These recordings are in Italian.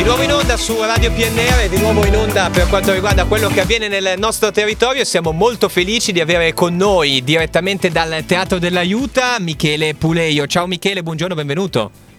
Di nuovo in onda su Radio PNR, di nuovo in onda per quanto riguarda quello che avviene nel nostro territorio. Siamo molto felici di avere con noi direttamente dal Teatro dell'Aiuta Michele Puleio. Ciao Michele, buongiorno, benvenuto.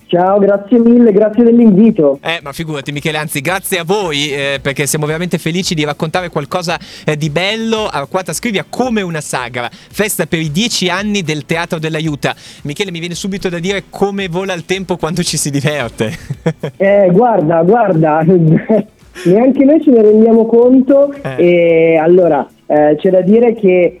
Ciao, grazie mille, grazie dell'invito. Eh, ma figurati Michele, anzi grazie a voi eh, perché siamo veramente felici di raccontare qualcosa eh, di bello. Arquata Scrivia come una sagra, festa per i dieci anni del Teatro dell'Aiuta. Michele, mi viene subito da dire come vola il tempo quando ci si diverte. eh, guarda, guarda, neanche noi ce ne rendiamo conto. Eh. E allora, eh, c'è da dire che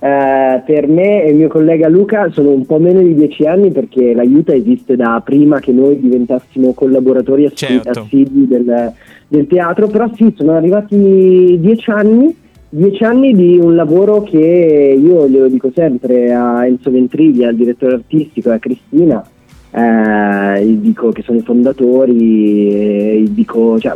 eh, per me e il mio collega Luca sono un po' meno di dieci anni perché l'aiuta esiste da prima che noi diventassimo collaboratori assi- Certo. assidui del, del teatro, però sì, sono arrivati dieci anni. Dieci anni di un lavoro che io glielo dico sempre a Enzo Ventriglia, al direttore artistico, e a Cristina, eh, dico che sono i fondatori, e gli dico, cioè,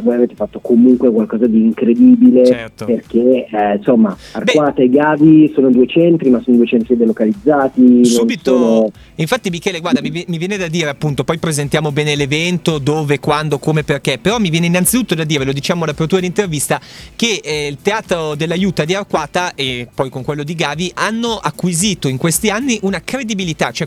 voi avete fatto comunque qualcosa di incredibile Certo. perché eh, insomma Arquata e Gavi sono due centri, ma sono due centri delocalizzati. Subito, sono- infatti Michele, guarda, mi, mi viene da dire appunto, poi presentiamo bene l'evento, dove, quando, come, perché, però mi viene innanzitutto da dire, lo diciamo all'apertura dell'intervista, che eh, il Teatro dell'Aiuta di Arquata e poi con quello di Gavi hanno acquisito in questi anni una credibilità, cioè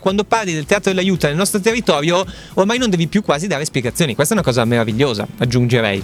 quando parli del Teatro dell'Aiuta nel nostro territorio ormai non devi più quasi dare spiegazioni, questa è una cosa meravigliosa, aggiungerei.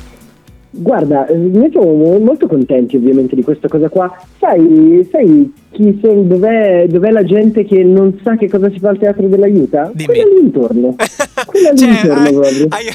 Guarda, eh, noi siamo mo- molto contenti ovviamente di questa cosa qua. Sai, sai son- dov'è, dov'è la gente che non sa che cosa si fa al teatro dell'aiuta? Dimmi. Quella lì intorno. Quella lì Cioè, intorno hai- proprio. hai-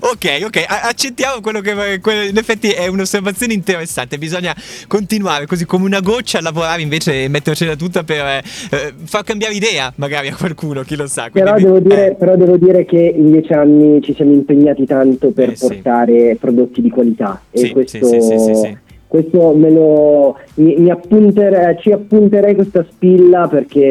ok, ok, accettiamo quello che quello- in effetti è un'osservazione interessante. Bisogna continuare così come una goccia a lavorare invece e mettercela tutta per eh, eh, far cambiare idea magari a qualcuno, chi lo sa. Quindi Però devo, dire, eh, però devo dire che in dieci anni ci siamo impegnati tanto per Eh, sì. portare prodotti di qualità e Sì, questo, sì, sì, sì, sì, sì. Questo me lo, mi, mi appuntere- ci appunterei questa spilla perché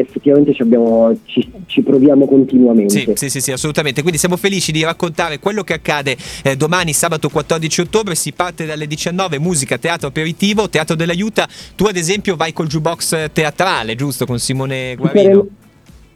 effettivamente ci, abbiamo- ci- ci proviamo continuamente. Sì, sì, sì, sì, assolutamente. Quindi siamo felici di raccontare quello che accade eh, domani, sabato 14 ottobre. Si parte dalle 19, musica, teatro aperitivo, teatro dell'aiuta. Tu, ad esempio, vai col jukebox teatrale, giusto? Con Simone Guarino.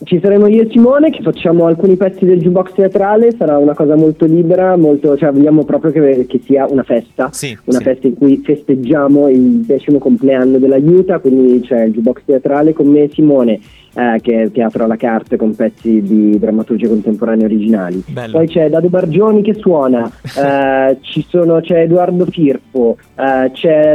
Ci saremo io e Simone che facciamo alcuni pezzi del jukebox teatrale, sarà una cosa molto libera, molto, cioè vogliamo proprio che, che sia una festa, Sì, una sì. festa in cui festeggiamo il decimo compleanno dell'aiuta, quindi c'è il jukebox teatrale con me e Simone, eh, che è teatro alla carte con pezzi di drammaturgia contemporanea originali. Bello. Poi c'è Dado Bargioni che suona, eh, ci sono- c'è Edoardo Firpo, eh, c'è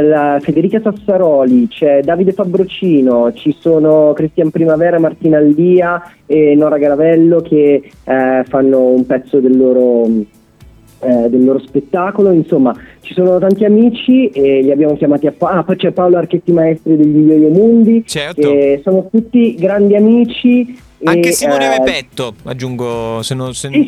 la Federica Sassaroli, c'è Davide Fabrocino, ci sono Cristian Primavera, Martina Aldia e Nora Garavello che eh, fanno un pezzo del loro, eh, del loro spettacolo. Insomma, ci sono tanti amici e li abbiamo chiamati a... Pa- ah, poi c'è Paolo Archetti Maestri degli Yo-Yo Mundi. Certo. sono tutti grandi amici. Anche e, Simone eh, Repetto, aggiungo, se non... Se... sì,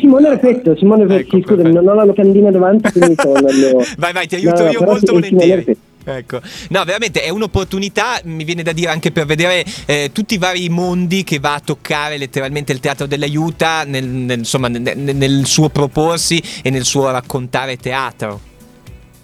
Simone Repetto, Simone Repetto, Ecco, sì, scusa, perfetto. non ho la locandina davanti, quindi andando... Vai, vai, ti aiuto No, io molto sì, volentieri. Ecco, no, veramente è un'opportunità, mi viene da dire anche per vedere eh, tutti i vari mondi che va a toccare letteralmente il teatro dell'aiuta, nel, nel- insomma, nel, nel- suo proporsi e nel suo raccontare teatro.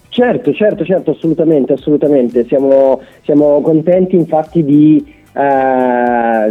Certo, certo, certo, assolutamente, assolutamente. Siamo, siamo contenti infatti di...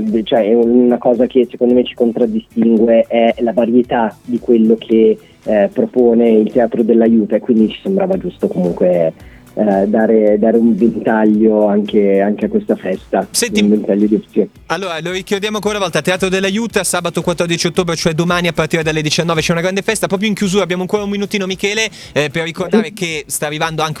di- cioè una cosa che secondo me ci contraddistingue è la varietà di quello che eh, propone il teatro dell'aiuto e quindi ci sembrava giusto comunque eh, dare, dare un ventaglio anche, anche a questa festa, Senti- un ventaglio di opzioni. Allora, lo ricordiamo ancora una volta, Teatro dell'Aiuta, sabato 14 ottobre, cioè domani a partire dalle 19 c'è una grande festa, proprio in chiusura abbiamo ancora un minutino Michele eh, per ricordare che sta arrivando anche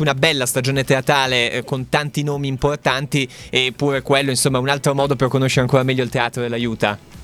una bella stagione teatrale eh, con tanti nomi importanti e pure quello insomma è un altro modo per conoscere ancora meglio il Teatro dell'Aiuta.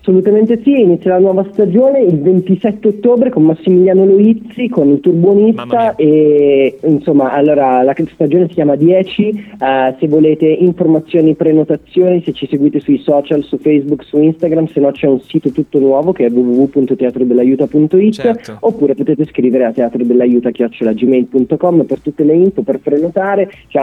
Assolutamente sì, inizia la nuova stagione il 27 ottobre con Massimiliano Loizzi, con il turbonista e insomma allora la stagione si chiama 10, eh, se volete informazioni, prenotazioni, se ci seguite sui social, su Facebook, su Instagram, se no c'è un sito tutto nuovo che è www.teatrodell'aiuta.it Certo. oppure potete scrivere a teatrodell'aiuta.gmail.com per tutte le info, per prenotare, cioè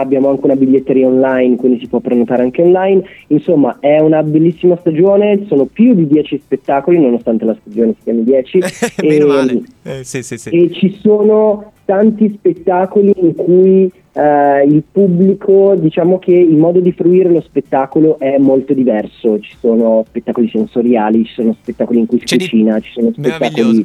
abbiamo anche una biglietteria online quindi si può prenotare anche online, insomma è una bellissima stagione, sono più di 10 spettacoli nonostante la stagione si chiami 10 Meno E-. Eh, sì, sì, sì. e ci sono tanti spettacoli in cui eh, il pubblico, diciamo che il modo di fruire lo spettacolo è molto diverso. Ci sono spettacoli sensoriali, ci sono spettacoli in cui si C'è di- cucina, ci sono spettacoli.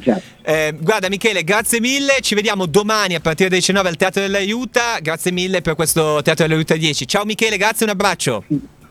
Cioè, Eh, guarda Michele, grazie mille, ci vediamo domani a partire dalle 19 al Teatro dell'Aiuta, grazie mille per questo Teatro dell'Aiuta 10. Ciao Michele, grazie, un abbraccio.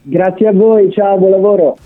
grazie a voi, ciao, buon lavoro.